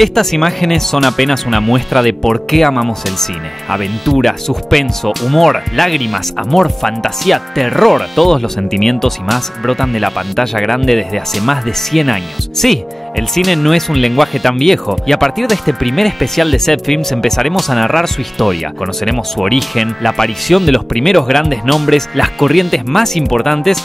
Estas imágenes son apenas una muestra de por qué amamos el cine. Aventura, suspenso, humor, lágrimas, amor, fantasía, terror. Todos los sentimientos y más brotan de la pantalla grande desde hace más de 100 años. Sí, el cine no es un lenguaje tan viejo y a partir de este primer especial de Set Films empezaremos a narrar su historia. Conoceremos su origen, la aparición de los primeros grandes nombres, las corrientes más importantes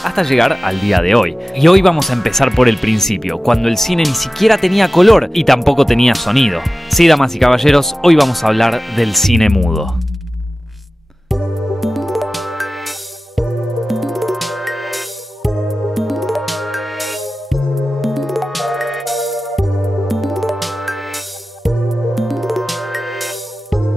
hasta llegar al día de hoy. Y hoy vamos a empezar por el principio, cuando el cine ni siquiera tenía color y tampoco tenía sonido. Sí, damas y caballeros, hoy vamos a hablar del cine mudo.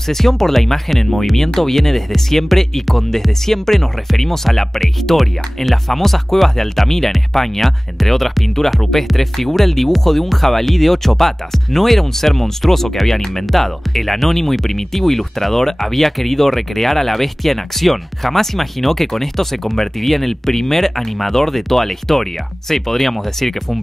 Obsesión por la imagen en movimiento viene desde siempre y con desde siempre nos referimos a la prehistoria. En las famosas cuevas de Altamira en España, entre otras pinturas rupestres, figura el dibujo de un jabalí de ocho patas. No era un ser monstruoso que habían inventado. El anónimo y primitivo ilustrador había querido recrear a la bestia en acción. Jamás imaginó que con esto se convertiría en el primer animador de toda la historia. Sí, podríamos decir que fue un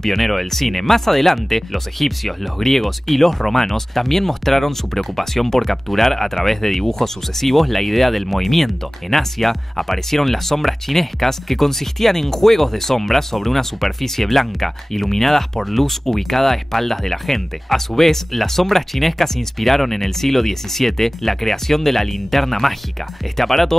pionero del cine. Más adelante, los egipcios, los griegos y los romanos también mostraron su preocupación por capturar a través de dibujos sucesivos la idea del movimiento. En Asia aparecieron las sombras chinescas que consistían en juegos de sombras sobre una superficie blanca, iluminadas por luz ubicada a espaldas de la gente. A su vez, las sombras chinescas inspiraron en el siglo XVII la creación de la linterna mágica. Este aparato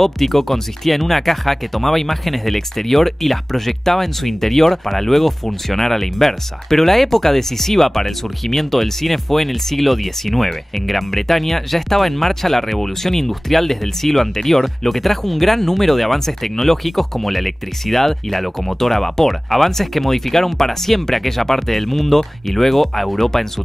óptico consistía en una caja que tomaba imágenes del exterior y las proyectaba en su interior para luego funcionar a la inversa. Pero la época decisiva para el surgimiento del cine fue en el siglo XIX. En Gran Bretaña ya estaba en marcha la revolución industrial desde el siglo anterior, lo que trajo un gran número de avances tecnológicos como la electricidad y la locomotora a vapor, avances que modificaron para siempre aquella parte del mundo y luego a Europa en su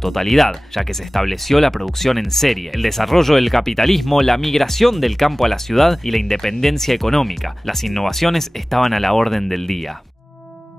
totalidad, ya que se estableció la producción en serie, el desarrollo del capitalismo, la migración del campo a la ciudad y la independencia económica. Las innovaciones estaban a la orden del día.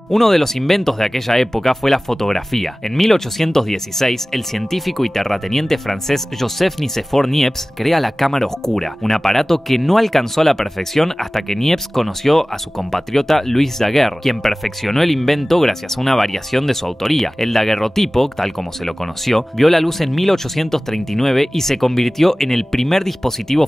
Uno de los inventos de aquella época fue la fotografía. En 1816, el científico y terrateniente francés Joseph Nicephore Niepce crea la cámara oscura, un aparato que no alcanzó a la perfección hasta que Niepce conoció a su compatriota Louis Daguerre, quien perfeccionó el invento gracias a una variación de su autoría. El daguerrotipo, tal como se lo conoció, vio la luz en 1839 y se convirtió en el primer dispositivo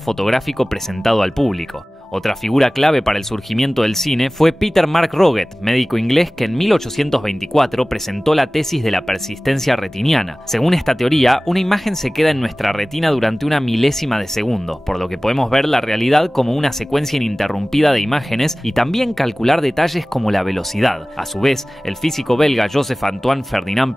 fotográfico presentado al público. Otra figura clave para el surgimiento del cine fue Peter Mark Roget, médico inglés que en 1824 presentó la tesis de la persistencia retiniana. Según esta teoría, una imagen se queda en nuestra retina durante una milésima de segundo, por lo que podemos ver la realidad como una secuencia ininterrumpida de imágenes y también calcular detalles como la velocidad. A su vez, el físico belga Joseph Antoine Ferdinand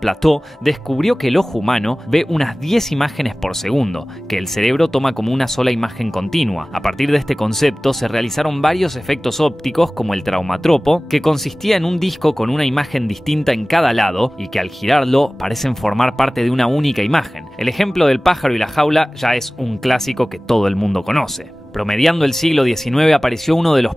Plateau descubrió que el ojo humano ve unas 10 imágenes por segundo, que el cerebro toma como una sola imagen continua. A partir de este concepto se realizaron varios efectos ópticos como el traumatropo, que consistía en un disco con una imagen distinta en cada lado y que al girarlo parecen formar parte de una única imagen. El ejemplo del pájaro y la jaula ya es un clásico que todo el mundo conoce. Promediando el siglo XIX apareció uno de los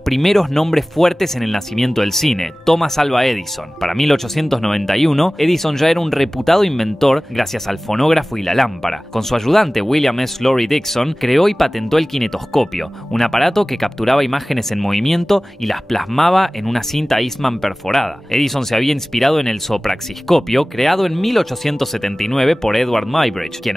primeros nombres fuertes en el nacimiento del cine, Thomas Alva Edison. Para 1891, Edison ya era un reputado inventor gracias al fonógrafo y la lámpara. Con su ayudante William S. Lorry Dixon, creó y patentó el kinetoscopio, un aparato que capturaba imágenes en movimiento y las plasmaba en una cinta Eastman perforada. Edison se había inspirado en el sopraxiscopio, creado en 1879 por Edward Muybridge, quien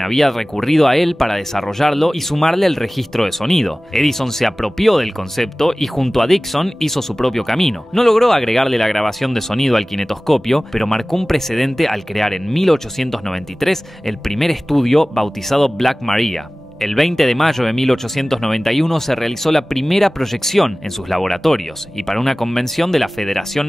había recurrido a él para desarrollarlo y sumarle el registro de sonido. Edison se apropió del concepto y junto a Dixon hizo su propio camino. No logró agregarle la grabación de sonido al kinetoscopio, pero marcó un precedente al crear en 1893 el primer estudio bautizado Black Maria. El 20 de mayo de 1891 se realizó la primera proyección en sus laboratorios y para una convención de la Federación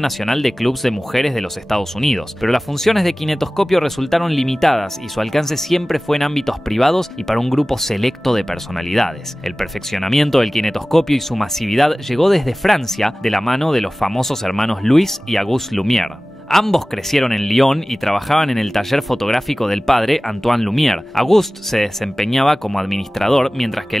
Nacional de Clubs de Mujeres de los Estados Unidos, pero las funciones de kinetoscopio resultaron limitadas y su alcance siempre fue en ámbitos privados y para un grupo selecto de personalidades. El perfeccionamiento del kinetoscopio y su masividad llegó desde Francia de la mano de los famosos hermanos Louis y Auguste Lumière. Ambos crecieron en Lyon y trabajaban en el taller fotográfico del padre, Antoine Lumière. Auguste se desempeñaba como administrador, mientras que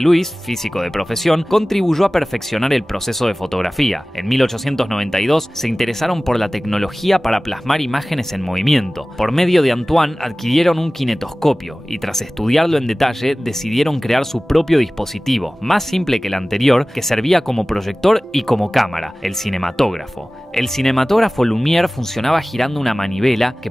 Louis, físico de profesión, contribuyó a perfeccionar el proceso de fotografía. En 1892 se interesaron por la tecnología para plasmar imágenes en movimiento. Por medio de Antoine adquirieron un kinetoscopio y tras estudiarlo en detalle decidieron crear su propio dispositivo, más simple que el anterior, que servía como proyector y como cámara, el cinematógrafo. El cinematógrafo Lumière funcionaba girando una manivela que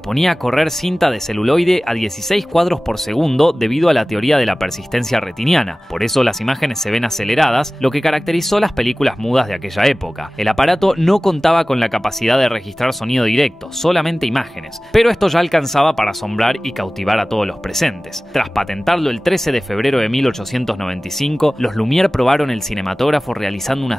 ponía a correr cinta de celuloide a 16 cuadros por segundo debido a la teoría de la persistencia retiniana. Por eso las imágenes se ven aceleradas, lo que caracterizó las películas mudas de aquella época. El aparato no contaba con la capacidad de registrar sonido directo, solamente imágenes, pero esto ya alcanzaba para asombrar y cautivar a todos los presentes. Tras patentarlo el 13 de febrero de 1895, los Lumière probaron el cinematógrafo realizando una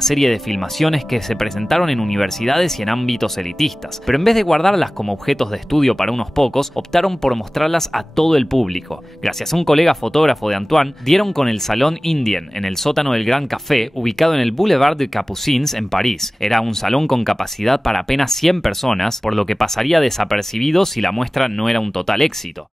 serie de filmaciones que se presentaron en universidades y en ámbitos elitistas, pero en vez de guardarlas como objetos de estudio para unos pocos, optaron por mostrarlas a todo el público. Gracias a un colega fotógrafo de Antoine, dieron con el Salón Indian en el sótano del Gran Café, ubicado en el Boulevard de Capucines en París. Era un salón con capacidad para apenas 100 personas, por lo que pasaría desapercibido si la muestra no era un total éxito.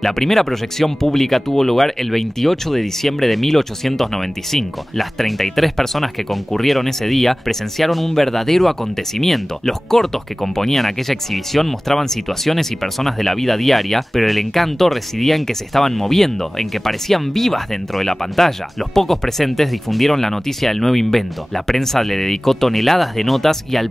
La primera proyección pública tuvo lugar el 28 de diciembre de 1895. Las 33 personas que concurrieron ese día presenciaron un verdadero acontecimiento. Los cortos que componían aquella exhibición mostraban situaciones y personas de la vida diaria, pero el encanto residía en que se estaban moviendo, en que parecían vivas dentro de la pantalla. Los pocos presentes difundieron la noticia del nuevo invento. La prensa le dedicó toneladas de notas y al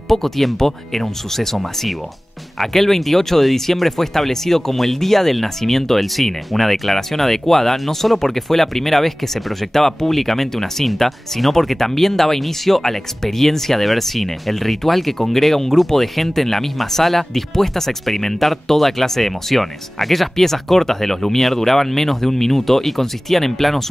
poco tiempo era un suceso masivo. Aquel 28 de diciembre fue establecido como el día del nacimiento del cine, una declaración adecuada no solo porque fue la primera vez que se proyectaba públicamente una cinta, sino porque también daba inicio a la experiencia de ver cine, el ritual que congrega un grupo de gente en la misma sala dispuestas a experimentar toda clase de emociones. Aquellas piezas cortas de los Lumière duraban menos de un minuto y consistían en planos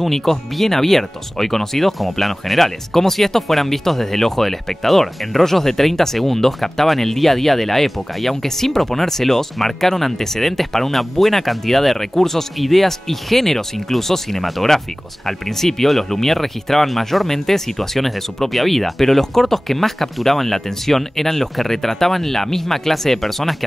únicos bien abiertos, hoy conocidos como planos generales, como si estos fueran vistos desde el ojo del espectador. En rollos de 30 segundos captaban el día a día de la época y aunque sin proponérselos, marcaron antecedentes para una buena cantidad de recursos, ideas y géneros incluso cinematográficos. Al principio, los Lumière registraban mayormente situaciones de su propia vida, pero los cortos que más capturaban la atención eran los que retrataban la misma clase de personas que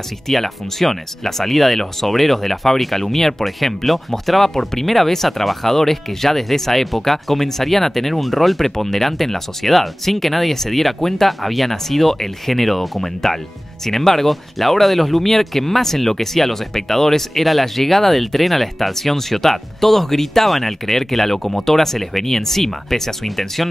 asistía a las funciones. La salida de los obreros de la fábrica Lumière, por ejemplo, mostraba por primera vez a trabajadores que ya desde esa época comenzarían a tener un rol preponderante en la sociedad. Sin que nadie se diera cuenta, había nacido el género documental. Sin embargo, la obra de los Lumière que más enloquecía a los espectadores era la llegada del tren a la estación Ciotat. Todos gritaban al creer que la locomotora se les venía encima. Pese a su intención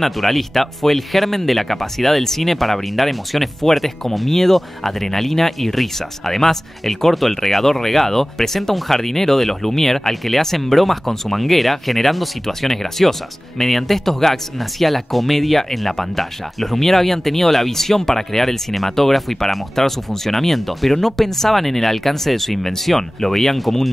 naturalista, fue el germen de la capacidad del cine para brindar emociones fuertes como miedo, adrenalina y risas. Además, el corto El regador regado presenta un jardinero de los Lumière al que le hacen bromas con su manguera, generando situaciones graciosas. Mediante estos gags nacía la comedia en la pantalla. Los Lumière habían tenido la visión para crear el cinematógrafo y para mostrar su funcionamiento, pero no pensaban en el alcance de su invención, lo veían como un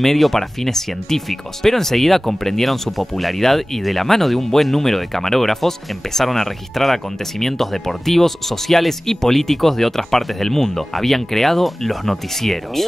medio para fines científicos. Pero enseguida comprendieron su popularidad y de la mano de un buen número de camarógrafos empezaron a registrar acontecimientos deportivos, sociales y políticos de otras partes del mundo. Habían creado los noticieros.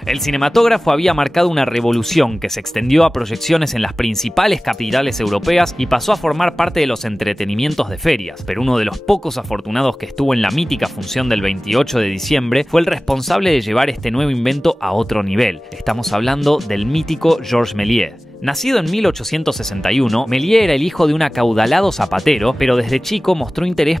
El cinematógrafo había marcado una revolución que se extendió a proyecciones en las principales capitales europeas y pasó a formar parte de los entretenimientos de ferias, pero uno de los pocos afortunados que estuvo en la mítica función del 28 de diciembre fue el responsable de llevar este nuevo invento a otro nivel. Estamos hablando del mítico Georges Méliès. Nacido en 1861, Méliès era el hijo de un acaudalado zapatero, pero desde chico mostró interés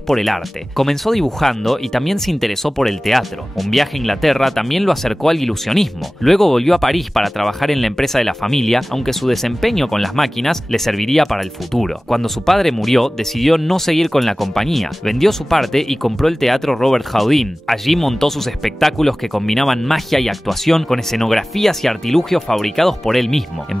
por el arte. Comenzó dibujando y también se interesó por el teatro. Un viaje a Inglaterra también lo acercó al ilusionismo. Luego volvió a París para trabajar en la empresa de la familia, aunque su desempeño con las máquinas le serviría para el futuro. Cuando su padre murió, decidió no seguir con la compañía. Vendió su parte y compró el teatro Robert Houdin. Allí montó sus espectáculos que combinaban magia y actuación con escenografías y artilugios fabricados por él mismo. En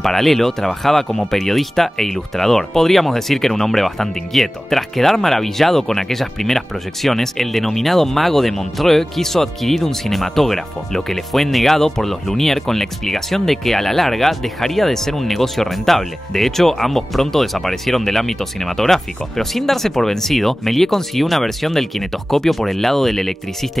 paralelo, trabajaba como periodista e ilustrador. Podríamos decir que era un hombre bastante inquieto. Tras quedar maravillado con aquellas primeras proyecciones, el denominado mago de Montreux quiso adquirir un cinematógrafo, lo que le fue negado por los Lumière con la explicación de que a la larga dejaría de ser un negocio rentable. De hecho, ambos pronto desaparecieron del ámbito cinematográfico, pero sin darse por vencido, Méliès consiguió una versión del kinetoscopio por el lado del electricista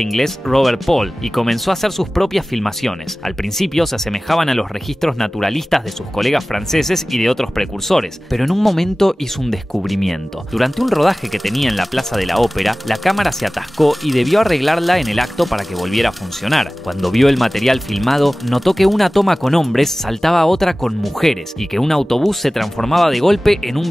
inglés Robert Paul y comenzó a hacer sus propias filmaciones. Al principio se asemejaban a los registros naturalistas de sus colegas franceses franceses y de otros precursores, pero en un momento hizo un descubrimiento. Durante un rodaje que tenía en la Plaza de la Ópera, la cámara se atascó y debió arreglarla en el acto para que volviera a funcionar. Cuando vio el material filmado, notó que una toma con hombres saltaba a otra con mujeres y que un autobús se transformaba de golpe en un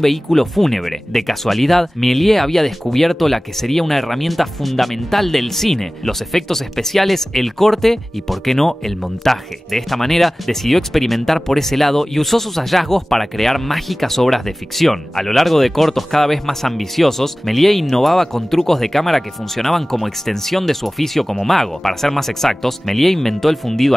vehículo fúnebre. De casualidad, Méliès había descubierto la que sería una herramienta fundamental del cine, los efectos especiales, el corte y, por qué no, el montaje. De esta manera, decidió experimentar por ese lado y usó sus hallazgos para crear mágicas obras de ficción. A lo largo de cortos cada vez más ambiciosos, Méliès innovaba con trucos de cámara que funcionaban como extensión de su oficio como mago. Para ser más exactos, Méliès inventó el fundido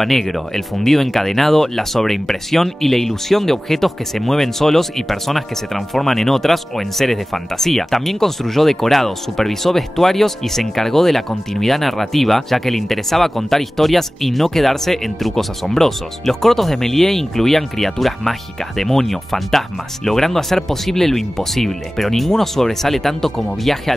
a negro, el fundido encadenado, la sobreimpresión y la ilusión de objetos que se mueven solos y personas que se transforman en otras o en seres de fantasía. También construyó decorados, supervisó vestuarios y se encargó de la continuidad narrativa, ya que le interesaba contar historias y no quedarse en trucos asombrosos. Los cortos de Méliès incluían criaturas mágicas, demonios, fantasmas, logrando hacer posible lo imposible, pero ninguno sobresale tanto como Viaje a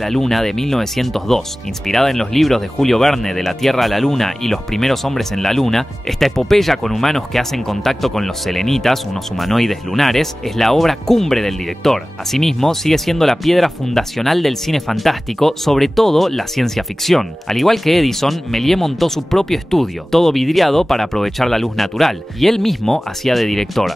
la Luna de 1902, inspirada en los libros de Julio Verne de la Tierra a la Luna y los primeros hombres en la Luna. Esta epopeya con humanos que hacen contacto con los selenitas, unos humanoides lunares, es la obra cumbre del director. Asimismo, sigue siendo la piedra fundacional del cine fantástico, sobre todo la ciencia ficción. Al igual que Edison, Méliès montó su propio estudio, todo vidriado para aprovechar la luz natural, y él mismo hacía de director,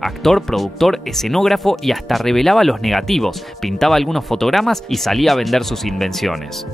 actor, productor, escenógrafo y hasta revelaba los negativos, pintaba algunos fotogramas y salía a vender sus invenciones.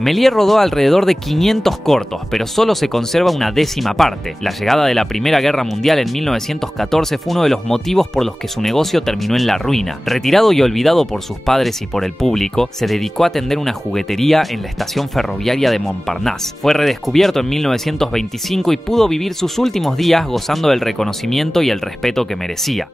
Méliès rodó alrededor de 500 cortos, pero solo se conserva una décima parte. La llegada de la Primera Guerra Mundial en 1914 fue uno de los motivos por los que su negocio terminó en la ruina. Retirado y olvidado por sus padres y por el público, se dedicó a atender una juguetería en la estación ferroviaria de Montparnasse. Fue redescubierto en 1925 y pudo vivir sus últimos días gozando del reconocimiento y el respeto que merecía.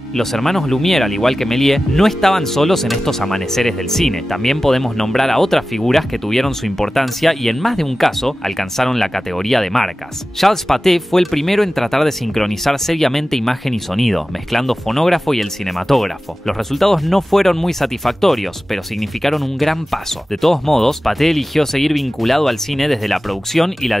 Los hermanos Lumière, al igual que Méliès, no estaban solos en estos amaneceres del cine. También podemos nombrar a otras figuras que tuvieron su importancia y en más de un caso alcanzaron la categoría de marcas. Charles Pathé fue el primero en tratar de sincronizar seriamente imagen y sonido, mezclando fonógrafo y el cinematógrafo. Los resultados no fueron muy satisfactorios, pero significaron un gran paso. De todos modos, Pathé eligió seguir vinculado al cine desde la producción y la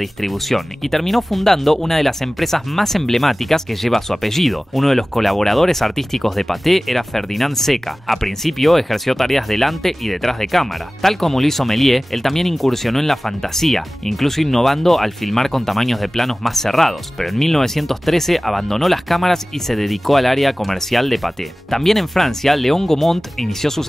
distribución, y terminó fundando una de las empresas más emblemáticas que lleva su apellido. Uno de los colaboradores artísticos de Paté era Ferdinand Seca. A principio ejerció tareas delante y detrás de cámara. Tal como lo hizo Méliès, él también incursionó en la fantasía, incluso innovando al filmar con tamaños de planos más cerrados, pero en 1913 abandonó las cámaras y se dedicó al área comercial de Paté. También en Francia, Léon Gaumont inició sus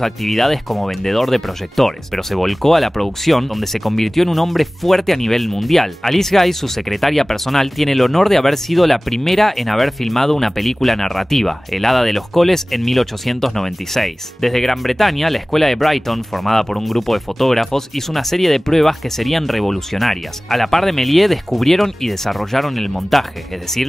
actividades como vendedor de proyectores, pero se volcó a la producción donde se convirtió en un hombre fuerte a nivel mundial. Alice Guy, su secretaria personal, tiene el honor de haber sido la primera en haber filmado una película narrativa, El Hada de los Coles en 1896. Desde Gran Bretaña, la escuela de Brighton, formada por un grupo de fotógrafos, hizo una serie de pruebas que serían revolucionarias. A la par de Méliès descubrieron y desarrollaron el montaje, es decir,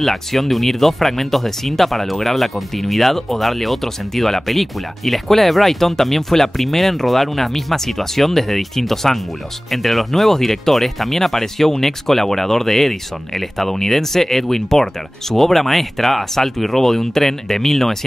la acción de unir dos fragmentos de cinta para lograr la continuidad o darle otro sentido a la película. Y la escuela de Brighton también fue la primera en rodar una misma situación desde distintos ángulos. Entre los nuevos directores también apareció un ex colaborador de Edison, el estadounidense Edwin Porter. Su obra maestra, Asalto y robo de un tren, de 1900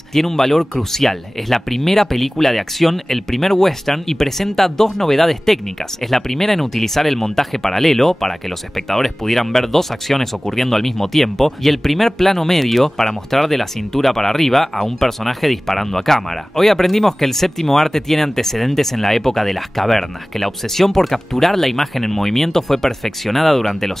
tiene un valor crucial. Es la primera película de acción, el primer western y presenta dos novedades técnicas. Es la primera en utilizar el montaje paralelo para que los espectadores pudieran ver dos acciones ocurriendo al mismo tiempo y el primer plano medio para mostrar de la cintura para arriba a un personaje disparando a cámara. Hoy aprendimos que el séptimo arte tiene antecedentes en la época de las cavernas, que la obsesión por capturar la imagen en movimiento fue perfeccionada durante los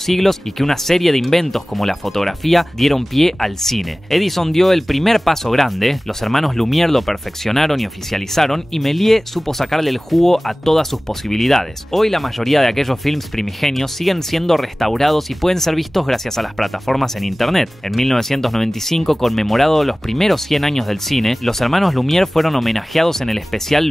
siglos y que una serie de inventos como la fotografía dieron pie al cine. Edison dio el primer paso grande, los hermanos Lumière lo perfeccionaron y oficializaron y Méliès supo sacarle el jugo a todas sus posibilidades. Hoy la mayoría de aquellos films primigenios siguen siendo restaurados y pueden ser vistos gracias a las plataformas en internet. En 1995, conmemorado los primeros 100 años del cine, los hermanos Lumière fueron homenajeados en el especial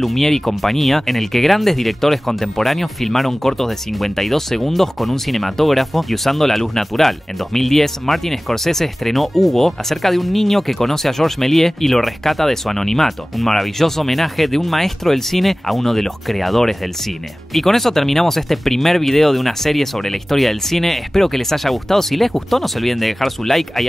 Lumière y compañía, en el que grandes directores contemporáneos filmaron cortos de 52 segundos con un cinematógrafo y usando la luz natural. En 2010, Martin Scorsese estrenó Hugo acerca de un niño que conoce a George Méliès y lo rescata de su anonimato. Un maravilloso homenaje de un maestro del cine a uno de los creadores del cine. Y con eso terminamos este primer video de una serie sobre la historia del cine. Espero que les haya gustado. Si les gustó, no se olviden de dejar su like ahí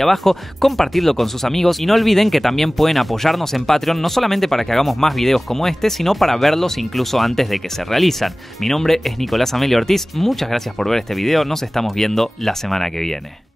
abajo, compartirlo con sus amigos y no olviden que también pueden apoyarnos en Patreon, no solamente para que hagamos más videos como este, sino para verlos incluso antes de que se realizan. Mi nombre es Nicolás Amelio Ortiz. Muchas gracias por ver este video. Nos estamos viendo la semana que viene.